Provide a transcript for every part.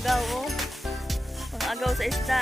pang-agaw, oh. Pang-agaw sa isda.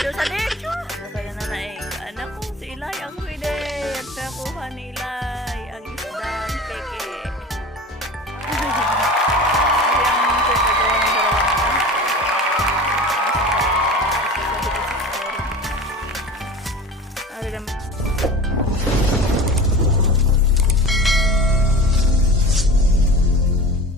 Diyos sa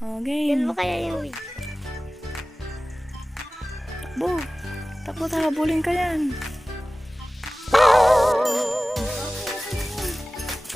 Okay. Yan mo kaya yung wig. Takbo. Takbo, habulin ka yan.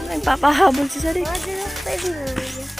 Nagpapahabol si Sarik. Mga dito pwede mo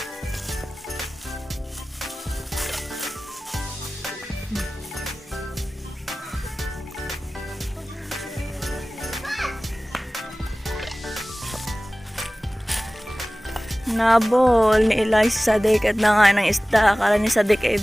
Nabol ni Eli si Sadik at na nga ng isda. Akala ni Sadik eh,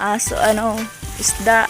aso, ano, isda.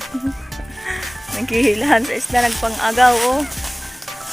Naghihilahan sa isda, nagpang-agaw, oh.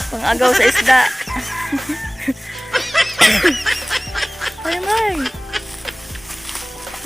Pang-agaw sa isda. Ay, may.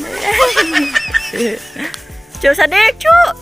Chu, Sadik! Chu!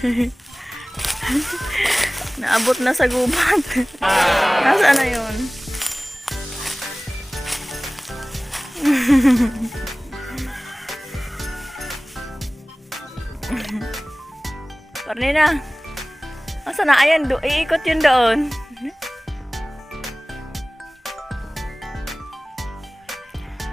Naabot na sa gubat. Nasaan na yun? Karne na. Asa na? Ayan, iikot yun doon.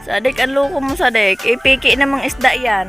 Sadik, ang loko mo, Sadik. Ipiki namang isda yan.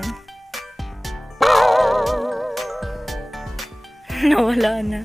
Nawala na.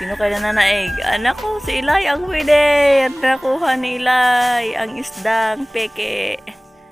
Sino kaya na naig? Anak ko, si Ilay ang. At nakuha ni Ilay ang isdang peke.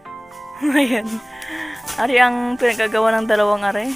Ayan. Ari ang pinagagawa ng dalawang are.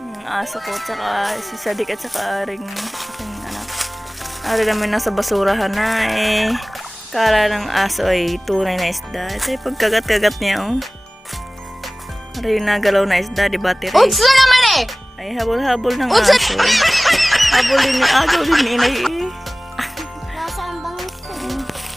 Ang aso ko, tsaka si Sadik at tsaka aring aking. Ari namin nasa basurahan na eh. Kala ng aso ay tunay na isda. Ito yung pagkagat-kagat niya oh. Ari yung nagalaw na isda, di ba tiri? Unsa naman eh! Ay, habol-habol ng aso. Habol din ni agaw din ni inay eh. Nasa ang bangis ko.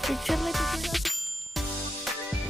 Picture na, picture na.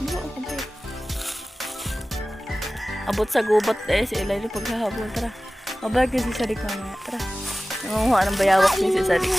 Ano ang complete? Abot sa gubat eh, si Eli yung paghahabol. Tara. Mabag si Sadik mamaya. Tara. Nangunguha ng bayawak ni Sadik.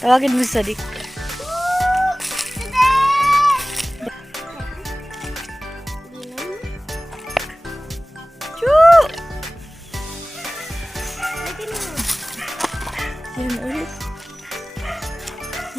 Tawagin mo si Sadik. Yan ulit.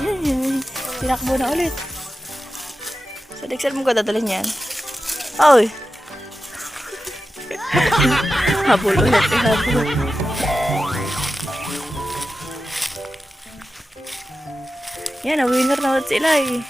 Yan, yan. Tinakbo na ulit. Sadik, saan mo ka dadalhin yan? Oy! Habol ulit, eh, habol. Yan, na winner na ulit sila eh.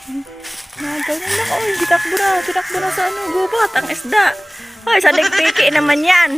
Nagaw na lang, oy, tinakbo na, tinakbo na sa ano, gubat, ang isda. Oy, sa piki naman yan.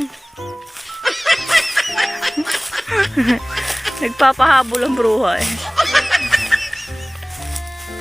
Nagpapahabol ang bruha eh.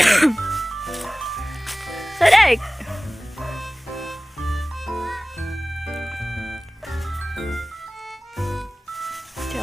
Sadik!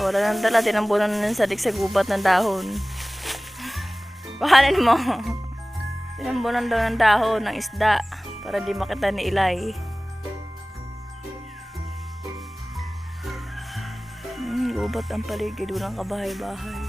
Wala nang dala. Tinambunan na ng sadik sa gubat ng dahon. Bahanin mo. Tinambunan daw ng dahon ng isda para di makita ni Ilay. Hmm, gubat ang paligid. Walang kabahay-bahay.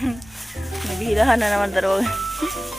Naghihilahan na naman dalawa.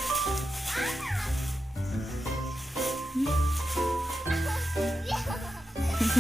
Tatago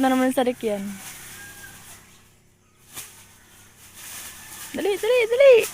na naman sa rikyan. Dali, dali, dali.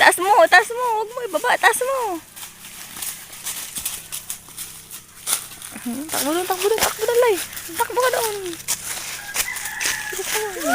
Taas mo, taas mo. Huwag mo ibaba. Taas mo. Takbo doon, takbo doon, takbo doon, Lay. Takbo ka doon. Takbo.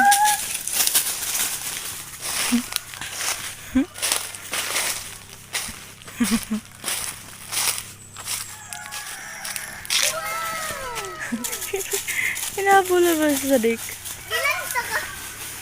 Hinabol na ba si Sadik?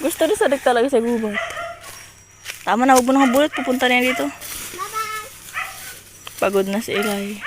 Gusto rin Sadik talaga sa gubat. Tama na, huwag mo nang bulat. Pupunta na dito. Pagod na si Eli.